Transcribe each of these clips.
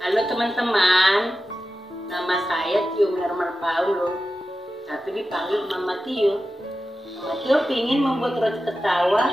Halo teman-teman, nama saya Tio Mermar Paulo, tapi dipanggil Mama Tio. Mama Tio ingin membuat roti ketawa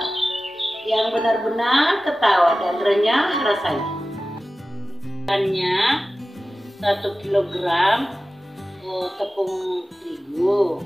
yang benar-benar ketawa dan renyah rasanya. Bahannya 1 kilogram oh, tepung terigu,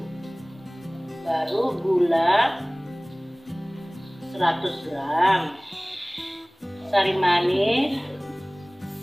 baru gula 100 gram, sari manis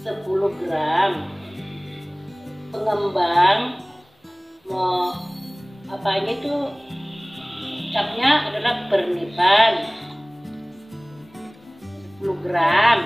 10 gram. Pengembang. Mau apanya itu? Capnya adalah pernipan 10 gram.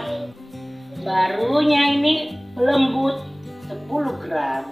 Barunya ini pelembut 10 gram.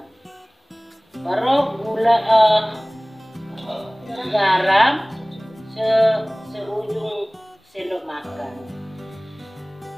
Baru gula uh, garam se seujung sendok makan.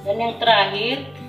Dan yang terakhir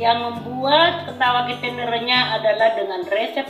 yang membuat ketawa kita nerenya adalah dengan resep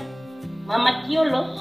Mama Tio loh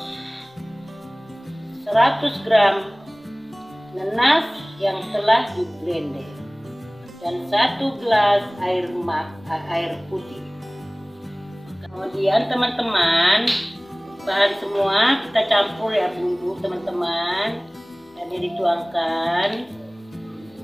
100 gram nanas yang telah di blender dan satu gelas air mak air putih. Kemudian teman-teman bahan semua kita campur ya bumbu teman-teman. Dan dituangkan.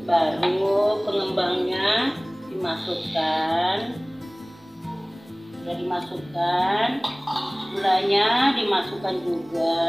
Baru pengembangnya dimasukkan. Sudah dimasukkan. Gulanya dimasukkan juga.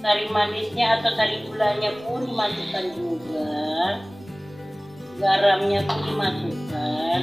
Sari manisnya atau sari gulanya pun dimasukkan juga. Garamnya pun dimasukkan.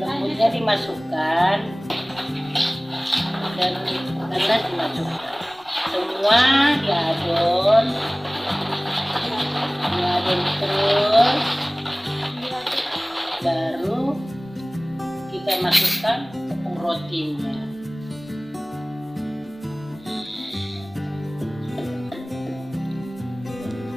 Lembutnya dimasukkan. Dan nanas dimasukkan semua diadon diaduk terus. Baru kita masukkan tepung rotinya.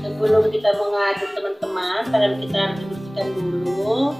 Sebelum kita mengaduk teman-teman kalian kita harus bersihkan dulu.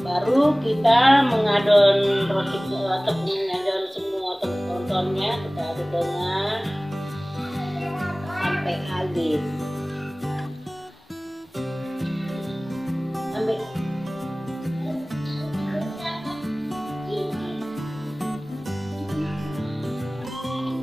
Baru kita mengadon roti tepungnya. dan semua tepung-tepungnya kita aduk dengan sampai habis. Ambil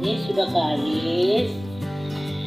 ini sudah kalis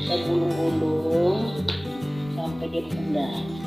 kita gulung-gulung sampai dia bulat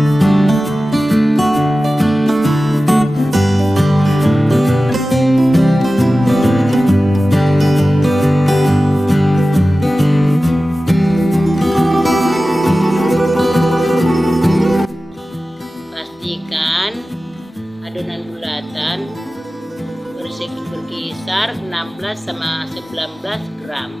16 sama 19 gram.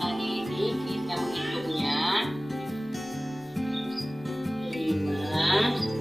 Kali ini kita menghitungnya 5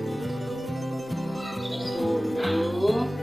10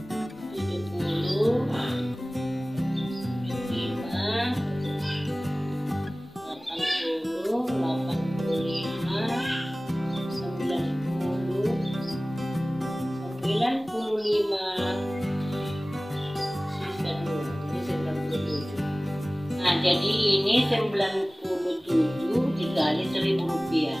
Nah, jadi ini 97 dikali 1000 rupiah.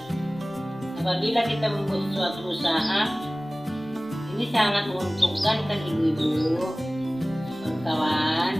Apabila kita membuat suatu usaha, ini sangat menguntungkan kan ibu-ibu, kawan.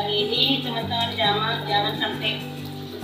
Masukkan ini teman-teman jangan jangan sampai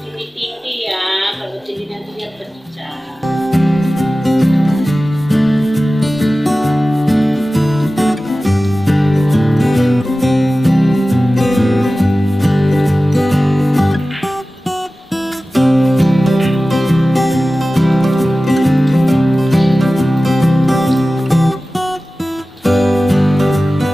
begini tinggi ya. Kalau tinggi nanti dia pecah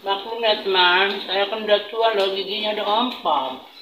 Maklum ya teman, saya kan udah tua loh, giginya udah empat.